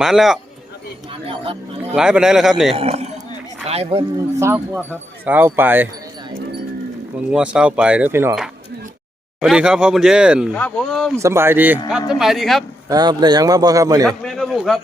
มันแล้วหลายปานใดแล้วครับนี่ขายเพิ่นเศร้ากว่าครับเศร้าไปมึงงัวเศร้าไปเด้อพี่น้องสวัสดีครับพ่อบุญเย็นครับผมสำบายดีครับสบายดีครับครับได้หยังมาบ่ครับมื้อคนี้รับแม่กับลูกครับ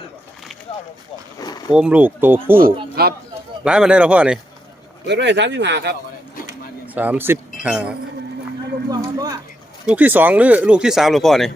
โอมลูกตัวผู้ครับหลายปานใดแล้วพ่อนี่เปิดไว้สามสิบห้าครับ35ลูกที่สองหรือลูกที่สามหรือพ่อนี่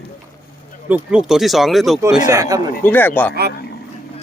ลูกลูกตัวที่สองหรือตัวตัวที่สามลูกแรกบ่ครับ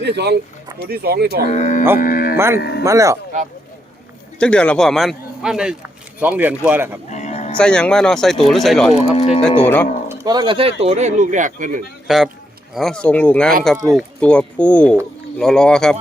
ที่สองตัวที่สองที่สองเอ้ามันมันแล้วครับจักเดือนแล้วพ่อมันมันในสองเดือนกว่าแล้วครับ ใส่หยังมาเนาะใส่ตัวหรือใส่หลอดครับใส่ตัวเนาะตอนนั้นก็ใช้ตัวได้ลูกแรกคนหนึ่งครับเอาทรงลูกงามครับ ลูกตัวผู้รอๆครับ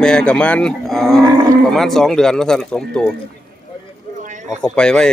แม่กับมันอ่าประมาณสองเดือนว่าสั่นสมตัวเอาเข้าไปไว้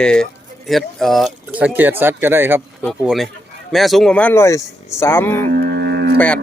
เฮ็ดเอ่อสังเกตสัตว์ก็ได้ครับตัวผู้นี่ แม่สูงประมาณร้อยสามแปด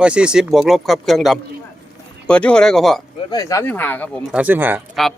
ร้อยสี่สิบบวกลบครับเครื่องดำเปิดอยู่เท่าไหรก็พอเปิดไว้สามสิบห้าครับผมสามสิบห้าครับ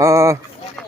อ่า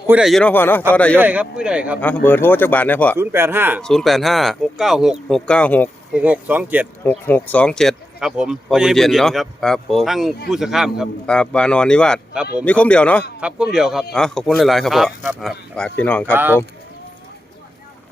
คุยได้อยู่เนาะพ่อเนาะต่อได้อยู่ได้ครับไม่ได้ครับอะเบอร์โทรจักบาทเนี่ยพ่อศูนย์แปดห้าศูนย์แปดห้าหกเก้าหกหกเก้าหกหกหกสองเจ็ดหกหกสองเจ็ดครับผมพ่อบุญเย็นเนาะครับครับผมทั้งผู้สะข้ามครับครับบานอนนิวาสครับผมมีคมเดียวเนาะครับก้มเดียวครับอ๋อขอบคุณหลายๆครับคพ่รัอบครับอะฝากพี่น้องครับครับผม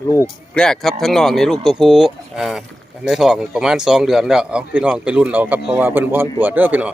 ลูกแรกครับทั้งนอกนี่ลูกตัวผู้อ่าในท้องประมาณสองเดือนแล้วเอาพี่น้องไปรุ่นเอาครับเพราะว่าเพิ่นบ่ทันตรวจเด้อพี่น้อง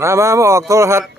มามามาออกโทรทัศน์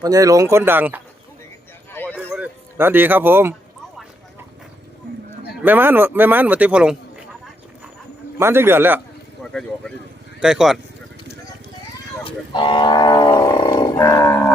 พ่อใหญ่หลงคนดังสวัสดีครับผมแม่ม้านแม่ม้านมาติพอลงมันจักเดือนแล้วใกล้คลอด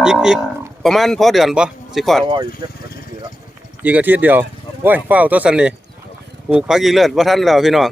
อีกอีกประมาณพอเดือนบ่สิคลอดอีกอาทิตย์เดียวโอ้ยเฝ้าตัวสันนี่ปลูกพักอีเลิศว่าท่านแล้วพี่น้อง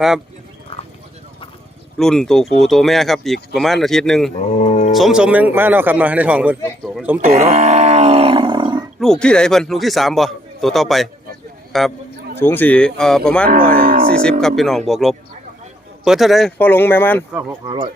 ครับ รุ่นตัวผู้ตัวแม่ครับ อีกประมาณอาทิตย์หนึ่งสมสมยังมาเนาะครับเนาะในท้องเพิ่นสมตัวเนาะลูกที่ไหนเพิ่นลูกที่สามบ่ตัวต่อไปครับสูงสี่เอ่อประมาณร้อยสี่สิบครับพี่น้องบวกลบ เปิดเท่าไหร่พอลงแม่มันก็หกห้าร้อย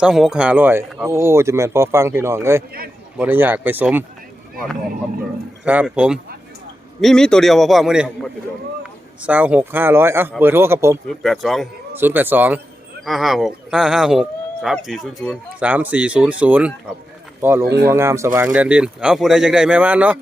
สองหกห้าร้อยโอ้จะแม่นพอฟังพี่น้องเอ้ย บ่ได้ยากไปสม วาดออกครับเลยครับผม มีมีตัวเดียวบ่พ่อมื้อนี้มาทีเดียวสาวหกห้าร้อยอะเบอร์โทรครับผมศูนย์แปดสองศูนย์แปดสองห้าห้าหกห้าห้าหกสามสี่ศูนย์ศูนย์สามสี่ศูนย์ศูนย์ครับพ่อหลวงงัวงามสว่างแดนดิน เอาผู้ใดอยากได้แม่ม่านเนาะ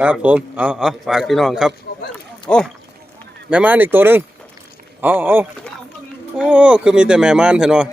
ครับผมเอาเอาฝากพี่น้องครับ โอ้แม่ม่านอีกตัวหนึ่งเอาเอาโอ้ คือมีแต่แม่ม่านเถอะเนาะ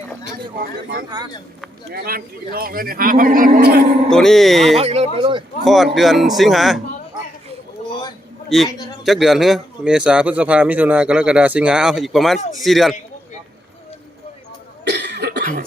ตัวนี้คลอดเดือนสิงหา อีกจักเดือนเฮ้เมษาพฤษภามิถุนากรกฎาสิงหา เอาอีกประมาณสี่เดือน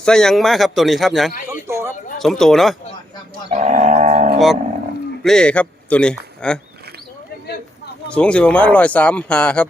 ใส่ยังมากครับตัวนี้ครับยัง สมโตเนาะ ออกเล่ครับตัวนี้ อะ สูงสิประมาณร้อยสามหาครับ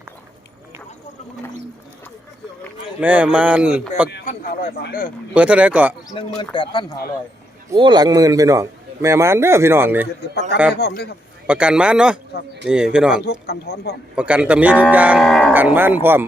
แม่มันปักพันห้าร้อยบาทเด้อเปิดเท่าไหร่ก็หนึ่งหมื่นแปดพันห้าร้อยโอ้หลังหมื่นพี่น้องแม่มันเด้อพี่น้องนี่ประกันครับให้พร้อมด้วยครับ ประกันมันเนาะครับ นี่พี่น้อง ทุกกันทอนพร้อมประกันตำนี้ทุกอย่างประกันมันพร้อม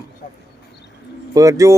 เปิดอยู่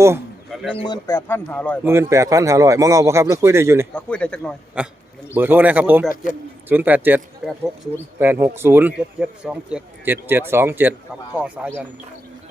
หนึ่งหมื่นแปดพันห้าร้อยหมื่นแปดพันห้าร้อยมองเอาบ่ครับหรือคุยได้อยู่นี่ก็คุยได้จักหน่อยอะเบอร์โทรนะครับผมแปดเจ็ดศูนย์แปดเจ็ดแปดหกศูนย์แปดหกศูนย์เจ็ดเจ็ดสองเจ็ดเจ็ดเจ็ดสองเจ็ดกับพ่อสายัน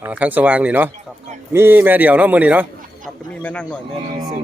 อ่าทั้งสว่างนี่เนาะครับครับมีแม่เดียวเนาะมือนี่เนาะครับก็มีแม่นั่งหน่อยแม่นี่สี่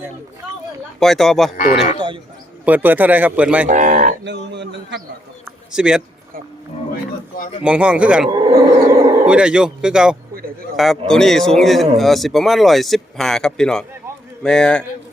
แม่ปล่อยต่อบ่ตัวนี้ต่ออยู่เปิดเปิดเท่าไรครับเปิดไหมหนึ่งหมื่นหนึ่งพันบาทครับสิบเอ็ดครับมองห้องคือกันคุยได้อยู่คือเก่าคุยได้ด้วยครับตัวนี้สูงยี่สิบเอ่อสิบประมาณร้อยสิบห้าครับพี่น้องแม่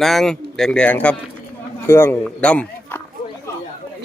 นางแดงๆครับ เครื่องด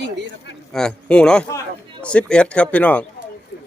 ยิ่งดีครับำอ่าหูเนาะสิบเอ็ดครับพี่น้อง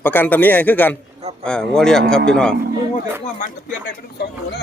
ประกันตำนี้ให้คือกัน ครับอ่างัวเลี้ยงครับพี่น้องพูดว่าถึงว่ามันก็เปลี่ยนได้เป็นสองตัวแล้ว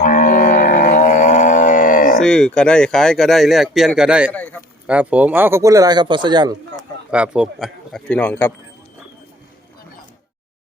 ซื้อก็ได้ขายก็ได้แลกเปลี่ยนก็ได้ก็ได้ครับครับผมเอาขอบคุณหลายๆครับพอสยันครับครับครับผมอะฝากพี่น้องครับ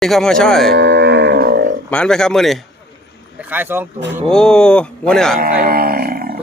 นี่ครับพ่อช่อยหมานไปครับมื้อนี้ไปขายสองตัวโอ้งวเนี่ย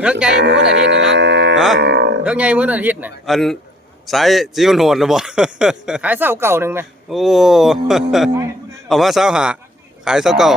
เรื่องใหญ่มื้อวันอาทิตย์นี่ละฮะเรื่องใหญ่มื้อวันอาทิตย์น่ะอัน สายสีมันโหดนะบ่ ขายเศร้าเก่าหนึ่งไหมโอ้ เอามาเศร้าหาขายเศร้าเก่า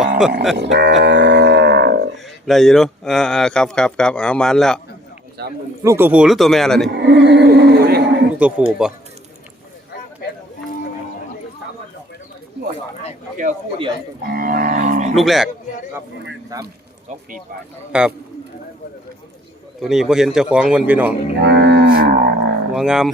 ได้อยู่เนอะอ่าอ่าครับครับครับเอามันแล้ว สามหมื่นลูกตัวผู้หรือตัวแม่ล่ะนี่ ลูกตัวผู้ป่ะแค่คู่เดียวลูกแรก ครับสามสองปีไป ครับ ตัวนี้บ่เห็นเจ้าของมันพี่น้อง ว่างาม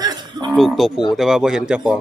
ลูกตัวผู้แต่ว่าบ่เห็นเจ้าของ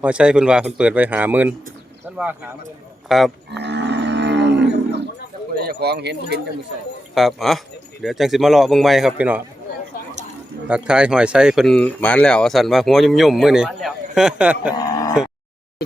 พอใช้เพิ่นว่าเพิ่นเปิดไว้หาหมื่นท่านว่าหาเงินครับ ผู้ใดเจะของเห็นผู้เห็นจะมือใส่ครับอะเดี๋ยวจังสิมาเลาะเบิ่งใหม่ครับพี่น้องทักทายหอยใช้เพิ่นหมานแล้วว่าซั่นว่าหัวยุ่มๆมื้อนี้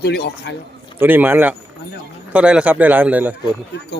ตัวนี้ออกขายแล้วตัวนี้หมานแล้ว มันแล้วเท่าไรล่ะครับได้หลายปานใดล่ะตัวคิดกู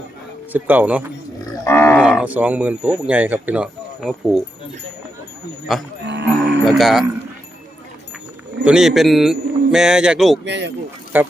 สิบเก้าเนาะเอาสองหมื่นตัวบักใหญ่ครับพี่น้องเอาผูอะ แล้วก็ตัวนี้เป็นแม่แยกลูกแม่อยากลูกครับ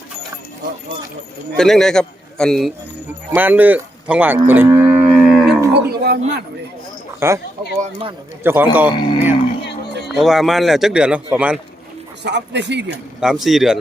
เป็นยังไงครับ อันม่านหรือท้องว่างตัวนี้เขาก็ว่ามันเลยฮะเขาก็ว่ามันเลยเจ้าของเขาแม่เพราะว่าม่านแล้วจักเดือนเนาะประมาณสามได้สี่เดือนสามสี่เดือน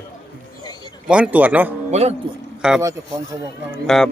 บ่ทันตรวจเนาะ บ่ต้องตรวจครับ แต่ว่าเจ้าของเขาบอกว่าครับ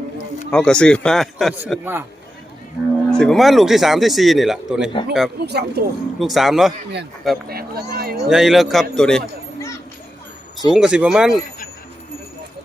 เขาก็ซื้อมาซื้อมา สิประมาณลูกที่สามที่สี่นี่แหละตัวนี้ครับ ลูกสามตัวลูกสามเนาะแม่นครับใหญ่เลิกครับตัวนี้ สูงก็สิประมาณ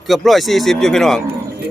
เกือบร้อยสี่สิบอยู่พี่น้อง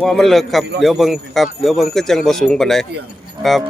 ว่ามันเลิกครับเดี๋ยวเบิ่งครับเดี๋ยวเบิ่งก็จังบ่สูงปานใดเตี้ยครับ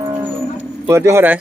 เปิดอยู่เท่าใด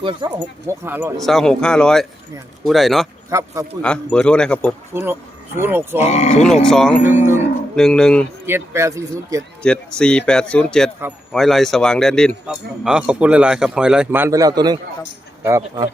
เปิดสักหกหกห้าร้อยสามหกห้าร้อยแม่นผู้ใดเนาะครับครับคุยอะเบอร์โทรนะครับผมศูนย์หกศูนย์หกสองศูนย์หกสองหนึ่งหนึ่ง หนึ่งหนึ่งเจ็ดแปดสี่ศูนย์เจ็ดเจ็ดสี่แปดศูนย์เจ็ดครับหอยไรสว่างแดนดินครับอ๋อขอบคุณหลายๆครับหอยไรมานไปแล้วตัวหนึงครับครับเอ๋อ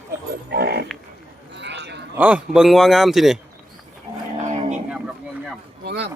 อ๋อเบิ่งว่างามที่นี่งามครับงามว่างาม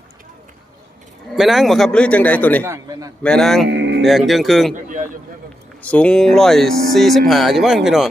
แม่นางบ่ครับหรือจังใดตัวนี้นั่งไม่นั่งแม่นางแดงจึงครึ่งเดียวอยู่แค่ตัวสูงร้อยสี่สิบห้าอยู่มั้งพี่น้อง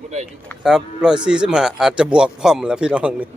ผู้ใดอยู่ครับร้อยสี่สิบห้าอาจจะบวกพร้อมแล้วพี่น้องนี่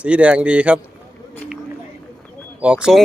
สีแดงดีครับ ออกทรง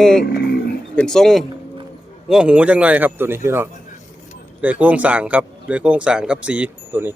เป็นทรงง้อหูจังหน่อยครับตัวนี้พี่น้องเลยโครงสร้างครับเลยโครงสร้างกับสีตัวนี้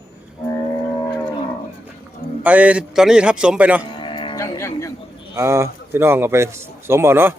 ไอตอนนี้ทับสมไปเนาะยังยังยังอ่าพี่น้องเอาไปสมบ่เนาะ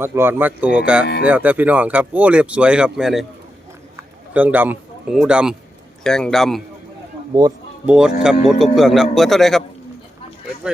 มักหลอดมักตัวกะแล้วแต่พี่น้องครับโอ้เรียบสวยครับแม่นี่เครื่องดำหูดำแข้งดำโบดโบดครับโบดก็เครื่องแล้วเปิดเท่าไหร่ครับเปิดไป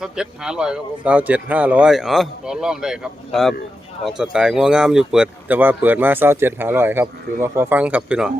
สักเจ็ดหาลอยครับผมเก้าเจ็ดห้าร้อยอ๋อต่อร่องได้ครับครับออกสไตล์งัวงามอยู่เปิด แต่ว่าเปิดมาเก้าเจ็ดห้าร้อยครับถือว่าพอฟังครับพี่น้อง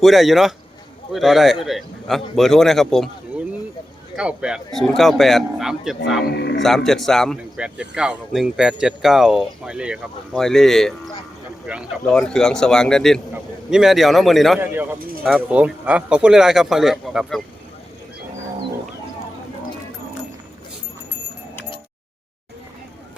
พูดได้อยู่เนาะคุยต่อได้คุยได้อะเบอร์โทรนะครับผมศูนย์เก้าแปดศูนย์เก้าแปดสามเจ็ดสามสามเจ็ดสามหนึ่งแปดเจ็ดเก้าครับผมหนึ่งแปดเจ็ดเก้าหอยเล่ครับผมห้อยเล่น้ำเขืองครับดอนเขืองสว่างแดนดินครับผมนี่แม่เดียวเนาะมือนี้เนาะแค่เดียวครับครับผมอะขอบคุณหลายๆครับพ่อเล็กครับผม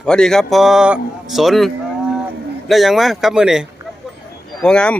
สวัสดีครับพ่อสนได้หยังมาครับมือนี่หัวงาม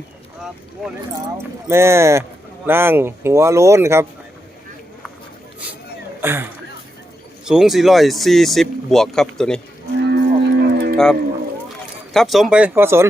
แม่นางหัวโล้นครับ สูง 440 บวกครับตัวนี้ ครับ ทับสมไปพ่อสน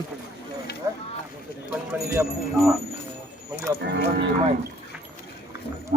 มันมันเรียบพุ่งมันเรียบพุ่งมันดีไหม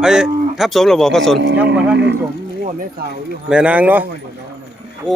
ไอ้ทับสมเราบอกพ่อสนยังมาท่านในสมงัวแม่สาวอยู่แม่นางเนาะโอ้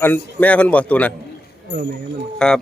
อันแม่เพิ่นบอกตัวน่ะเออแม่มันครับ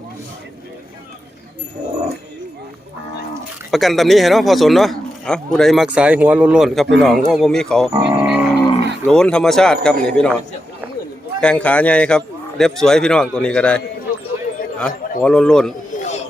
ประกันตำนี้ให้เนาะพอสนเนาะเอะผู้ใดมักสายหัวโล้นๆครับพี่น้องว่าบ่มีเขาโล้นธรรมชาติครับนี่พี่น้องแข้งขาใหญ่ครับเล็บสวยพี่น้องตัวนี้ก็ได้อะหัวโล้น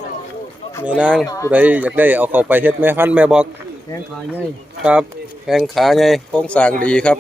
ๆแม่นางผู้ใดอยากได้เอาเข้าไปเฮ็ดแม่พันธุ์แม่บอกแข้งขาใหญ่ครับแข้งขาใหญ่โครงสร้างดีครับ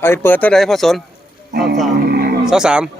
ไอเปิดเท่าใดพอสนข้าวสามเสาสามเ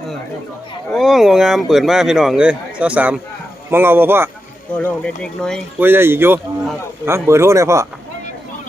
ออโอ้ งวงามเปิดมาพี่น้องเลยเสาสามมองเอาบ่พ่อก็ลงเด็กๆน้อยคุยได้อีกอยู่ครับฮะเบอร์โทรเนี่ยพ่อ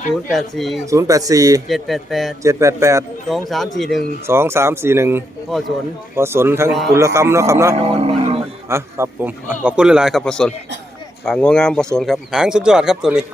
ศูนย์แปดสี่ศูนย์แปดสี่เจ็ดแปดแปดเจ็ดแปดแปดสองสามสี่หนึ่งสองสามสี่หนึ่งพ่อสนพอสนทั้งคุณละคำเนาะครับเนาะนอนวานอนอะครับผมอะขอบคุณหลายๆครับพอสนปางงวงามพอสนครับหางสุดยอดครับตัวนี้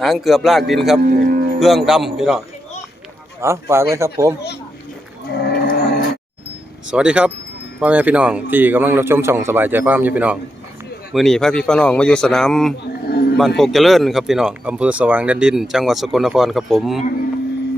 หางเกือบลากดินครับนี่เครื่องดำพี่น้องอะฝากไว้ครับผม สวัสดีครับ พ่อแม่พี่น้องที่กำลังรับชมช่องสบายใจฟาร์มอยู่พี่น้องมือหนีพาพี่พี่น้องมาอยู่สนามบ้านโคกเจริญครับพี่น้องอำเภอสว่างแดนดิน จังหวัดสกลนครครับผม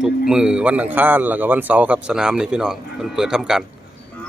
ทุกมือวันอังคารแล้วก็วันเสาร์ครับสนามนี่พี่น้องมันเปิดทำการ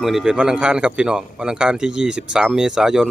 มือนี้เป็นวันอังคารครับพี่น้องวันอังคารที่ 23 เมษายน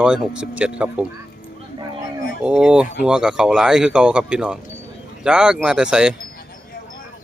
2567 ครับผม โอ้งัวกับเขาหลายคือเก่าครับพี่น้องจากมาแต่ใส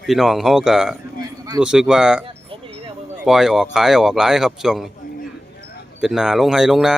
พี่น้องเขาก็รู้สึกว่า ปล่อยออกขายออกหลายครับช่วงนี้เป็นหนาลงไห้ลงนา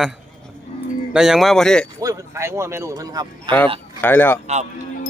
ได้หยังมาบ่เท่โอ้ยเพิ่นขายงัวแม่ลูกเพิ่นครับครับ ขายแล้วครับ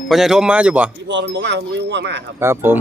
พ่อใหญ่ทมมาอยู่บ่พี่พ่อเพิ่นบ่มาเพิ่นมีงัวมาครับครับผม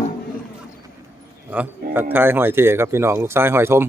เอาทักทายหอยเท่ครับพี่น้องลูกชายหอยทม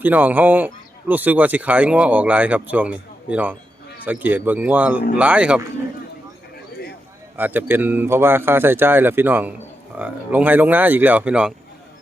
พี่น้องเขารู้สึกว่าสิขายงัวออกหลายครับช่วงนี้ พี่น้องสังเกตเบิ่งงัวหลายครับ อาจจะเป็นเพราะว่าค่าใช้จ่ายแหล้วพี่น้องอ่าลงให้ลงหน้าอีกแล้วพี่น้อง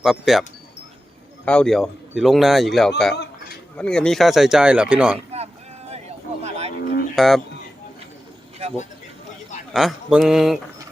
ปรับแปบข้าวเดียวสิลงหน้าอีกแล้วกะมันก็มีค่าใช้จ่ายแหละพี่น้องครับอะเบิ่ง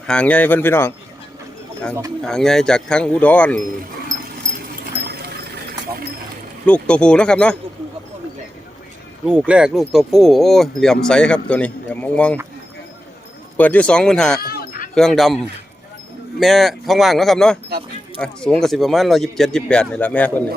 ห่างใหญ่เพิ่อนพี่น้องห่างห่างใหญ่จากทั้งอุดรลูกตัวผู้นะครับเนาะลูกแรกลูกตัวผู้โอ้เหลี่ยมใสครับตัวนี้เหลี่ยมมองๆเปิดอยู่สองหมื่นห้าเครื่องดำแม่ท้องว่างนะครับเนาะ อะสูงก็สิประมาณร้อยยี่สิบเจ็ดยี่สิบแปดนี่แหละแม่เพิ่นนี่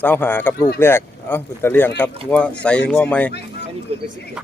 สาวหากับลูกแรกเอ้าเป็นตะเลี่ยงครับงัวใสงัวใหม่อันนี้เปิดไปสิบเจ็ด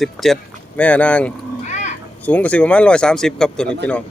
สิบเจ็ดแม่นาง สูงก็สิประมาณร้อยสามสิบครับตัวนี้พี่น้อง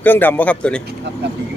เครื่องดำบ่ครับตัวนี้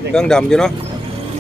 เครื่องดำอยู่เนาะ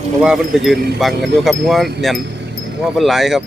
เพราะว่าเพิ่นไปยืนบังกันอยู่ครับงัวแน่นงัวเพิ่นหลายครับ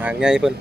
หางใหญ่เพิ่น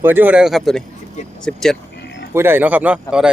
เปิดอยู่เท่าใดครับตัวนี้สิบเจ็ดสิบเจ็ดได้เนาะครับเนาะต่อได้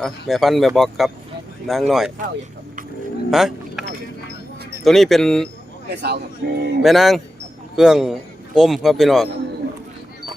อะแม่พันแม่บอกครับนางหน้อยฮะ ตัวนี้เป็นแม่สาวครับแม่นางเครื่องอมครับพี่น้อง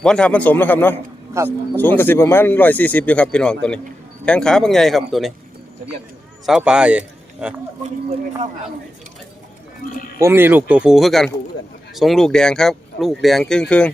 บอนทำมันสมนะครับเนาะครับสูงกระสิประมาณร้อยสี่สิบอยู่ครับพี่น้องตัวนี้ แข้งขาบางใหญ่ครับตัวนี้จะเรียกสาวปลายอะเปิดไปข้าวหาผมนี่ลูกตัวผู้คือกันถูกเพื่อนทรงลูกแดงครับ ลูกแดงครึ่งครึ่ง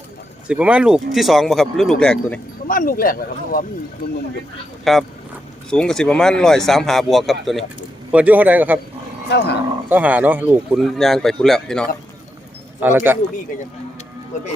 ๆสิประมาณลูกที่สองบ่ครับหรือลูกแรกตัวนี้ประมาณลูกแรกแหละครับเพราะว่ามันนุ่มๆอยู่ครับ สูงกระสิประมาณร้อยสามหาบวกครับตัวนี้ เปิดอยู่เท่าไหร่ครับ ข้าวหาเท่าหาเนาะลูกคุณยางไปคุณแล้วพี่น้องอ่าแล้วก็ลูกนี่ก็ยังเปิดไป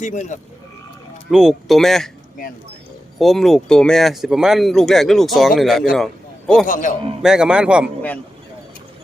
สี่หมื่นครับลูกตัวแม่แมนโคมลูกตัวแม่สิประมาณลูกแรกหรือลูกสองนี่แหละพี่น้องโอ้ตัวท้องแล้วแม่กับม่านพร้อมแมน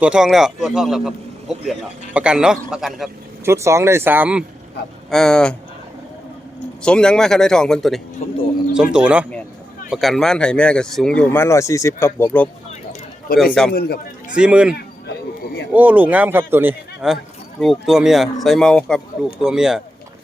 ตัวทองแล้วตัวท้องแล้วครับหกเดือนแล้วประกันเนาะประกันครับ ชุดสองได้สามครับเอ่อสมหยังมาครับได้ทองเพิ่นตัวนี้ สมตัวครับสมตัวเนาะแมนครับประกันม่านให้แม่ก็สูงอยู่ประมาณ140ครับบวกลบเปิดไปเครื่องสี่ดำ หมื่นครับ40,000ครับลูกผมเนี่ยโอ้ลูกงามครับตัวนี้อะลูกตัวเมียใส่เมาครับลูกตัวเมีย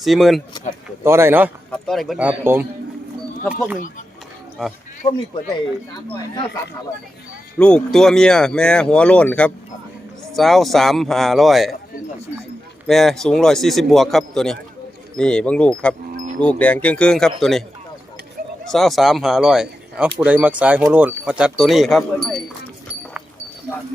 40,000ครับเปิดต่อได้เนาะครับต่อได้เบิ้ลครับผมครับพวกหนึ่งอะพวกนี้เปิดไปข้าวสามหาร้อยลูกตัวเมียแม่หัวโล้นครับสาวสามห้าร้อยครับลุงกับสี่สิบแม่สูง140บวกครับตัวนี้ นี่เบิ่งลูกครับ ลูกแดงเครื่องๆครับตัวนี้สาวสามห้าร้อยเอาผู้ใดมักสายหัวโล้นมาจัดตัวนี้ครับ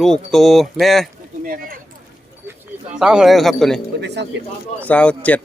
ลูกตัวแม่ลูกตัวแม่ครับสาวเท่าไหรครับตัวนี้เปิดไปเศร้าเจ็ดสาวเจ็ด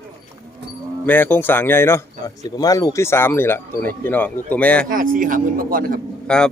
แม่โครงสร้างใหญ่เนาะอะสิประมาณลูกที่สามนี่แหละตัวนี้พี่น้องลูกตัวแม่ค่าสี่หาหมื่นมาก่อนนะครับครับ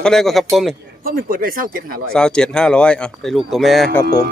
เท่าไหรก็ครับผมนี่พวกนี้เปิดไปเศร้าเจ็ดหาร้อยสาวเจ็ดห้าร้อยอะได้ลูกตัวแม่ครับผม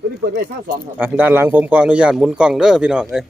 ตัวนี้เปิดไปเศร้าสองครับ อะด้านหลังผมขออนุญาตหมุนกล้องเด้อพี่น้องเอ้ย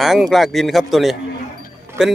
หางกลากดินครับตัวนี้ เป็น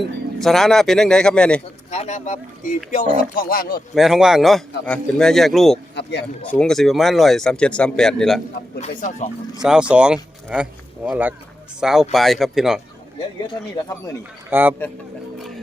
สถานะเป็นยังไงครับแม่นี่ ขาน้ำครับตีเปรี้ยวนะครับท้องว่างรถ แม่ท้องว่างเนาะครับ อะเป็นแม่แยกลูก ครับแยกลูกออกสูงก็สิประมาณร้อยสามเจ็ดสามแปดนี่แหละครับเปิดไปเศร้าสองครับสาวสองอะหัวหลักสาวปลายครับพี่น้องเดี๋ยวเดี๋ยวเท่านี้แหละครับมือนี้ครับ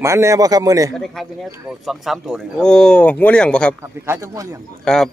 หมันแน่บ่ครับมื้อนี้ก็ได้ขายไปเนี้ยสองสามตัวเลยนะคโอ้รับงัวเลี้ยงบ่ครับครับไปขายจังหวัดเลี้ยงครับ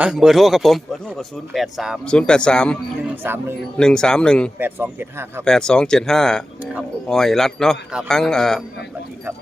อะเบอร์โทรครับผม เบอร์โทรกับศูนย์แปดสาม083 หนึ่งสามหนึ่ง131 แปดสองเจ็ดห้าครับ 8275ครับผมอ้อยรัดเนาะครับทั้งเอ่อครับสวัสดีครับ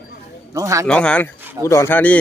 น้องหานหน้องหานอุดรธานี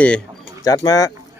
จัดมา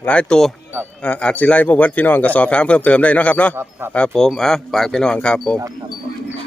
หลายตัวครับอะอาจสิไล่บ่เบิดพี่น้องก็สอบถามเพิ่มเติมได้เนาะครับเนาะครับครับ ครับผมอะฝากพี่น้องครับผม ครับครับ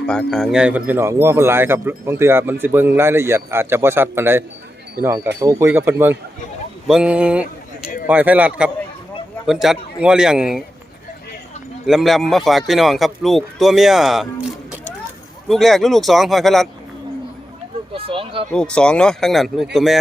ฝากหางไงเพิ่นพี่น้องงัวเพิ่นหลายครับบางเทื่อมันสิเบิ่งรายละเอียดอาจจะบ่ชัดปานใดพี่น้องก็โทรคุยกับเพิ่นเบิ่งเบิ่งห้อยไผรัดครับ เพิ่นจัดงัวเลี้ยงแหลมๆมาฝากพี่น้องครับ ลูกตัวเมีย ลูกแรกหรือลูกสองห้อยไผรัด ลูกตัวสองครับลูกสองเนาะทั้งนั้น ลูกตัวแม่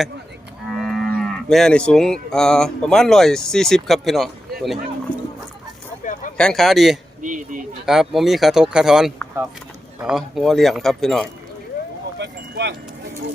แม่นี่สูงอ่าประมาณ140ครับพี่น้องตัวนี้ แข้งขาดีดีดีดีครับบ่มีขาทกขาทอนครับเอาหัวเลี้ยงครับพี่น้อง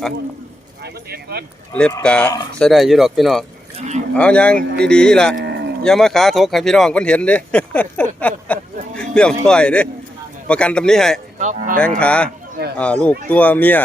อะเล็บกะใช้ได้อยู่ดอกพี่น้องเอายังดีๆล่ะ อย่ามาขาทกให้พี่น้องเพิ่นเห็นเด้ เรียบร้อยเด้ ประกันตำนี้ให้ครับแข้งขาอ่าลูกตัวเมีย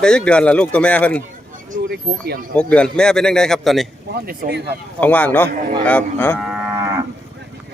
ได้ยักเดือนละลูกตัวแม่เพิ่นลูกได้คุกเดียมหกเดือนแม่เป็นจังไดครับตอนนี้บ้านในสงครับท้องว่างเนาะครับเอา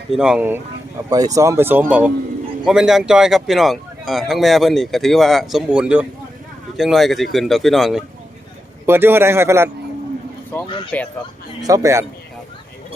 พี่น้องเอาไปซ้อมไปโสมเบาว่าเป็นยางจอยครับพี่น้องอ่าทั้งแม่เพิ่นนี่ก็ถือว่าสมบูรณ์อยู่อีกจังน้อยก็สิขึ้นดอกพี่น้องนี่เปิดอยู่เท่าใดหอยประหลัดสองหมื่นแปดครับ28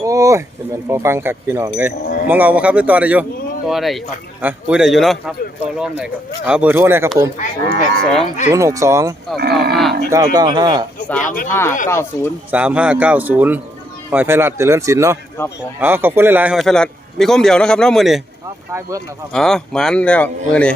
โอ้ยเป็นแม่นพอฟังคักพี่น้องเอ้ยมองเอาบ่ครับหรือต่อได้อยู่ตัวได้ครับอะคุยได้อยู่เนาะครับตัวร่องได้ครับเอาเบอร์โทรนะครับผมศูนย์หกสอง062 เก้าเก้าห้า995 สามห้าเก้าศูนย์3590หอยไพรัดเจริญศิลป์เนาะครับผมเอาขอบคุณหลายๆหอยไพรัดมีคมเดียวเนาะครับเนาะมื้อนี้ครับคลายเบิร์ดนะครับอ๋อหมันแล้วมื้อนี้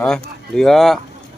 อ๋อเหลือ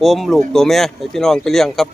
โอมลูกตัวแม่ให้พี่น้องไปเลี้ยงครับ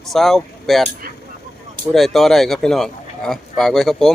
28ผู้ใดต่อได้ครับพี่น้องอ๋อฝากไว้ครับผม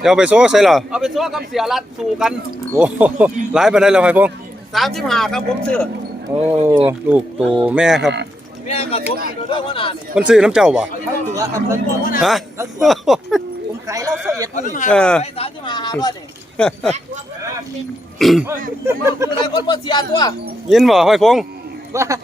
เดี๋ยวไปโซ่ใส่เหรอเอาไปซัวกับเสียรัดสู่กันโอ้โหหลายปานใดแล้วไผพงสามสิบห้าครับผมซื้อโอ้ลูกตัวแม่ครับแม่กระทุกอีกด้วยว่านาเนี่ยมันซื้อน้ำเจ้าบ่ทั้งตัวครับทั้งตัวว่านาฮะผมขายเราเสียดนี่เออสามสิบห้าห้าร้อยเนี่ยอะไรคนบ่เสียตัวยินบ่ห้อยพง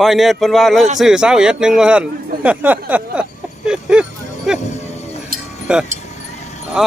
ห้อยเน็ตเพิ่นว่าแล้วซื้อเศร้าเอ็ดหนึงว่าซั่นเอ้า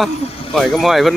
ห้อยกับห้อยเพิ่น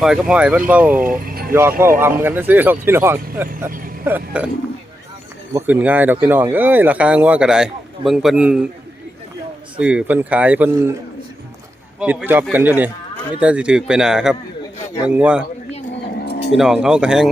ห้อยกับห้อยเพิ่นเว้าหยอกเว้าอำกันซื้อดอกพี่น้อง บ่ขึ้นง่ายดอกพี่น้องเอ้ยราคางัวก็ได้เบิ่งเพิ่นซื้อเพิ่นขายเพิ่นปิดจอบกันอยู่นี่มีแต่สิถูกไปหน้าครับเบิ่งงัว พี่น้องเขาก็แห้ง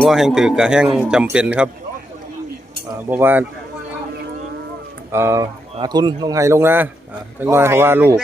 งัวแห้งตึกก็แห้งจำเป็นครับอ่าบ่ว่าเอ่อหาทุนลงให้ลงนะอ่าจังน้อยเพราะว่าลูก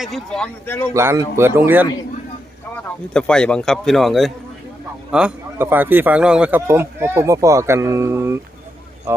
ร้านเปิดโรงเรียนมีแต่ไฟบังคับพี่น้องเอ้ยเอ๋อก็ฝากพี่ฝากน้องไว้ครับผมมาพบมาพ้อกัน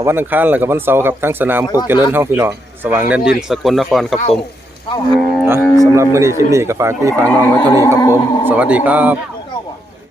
วันอังคารแล้วก็วันเสาร์ครับทั้งสนามโคกเจริญเฮาพี่น้องสว่างแดนดินสกลนครครับผมอะสำหรับมื้อนี้คลิปนี้ก็ฝากพี่ฝากน้องไว้เท่านี้ครับผม สวัสดีครับ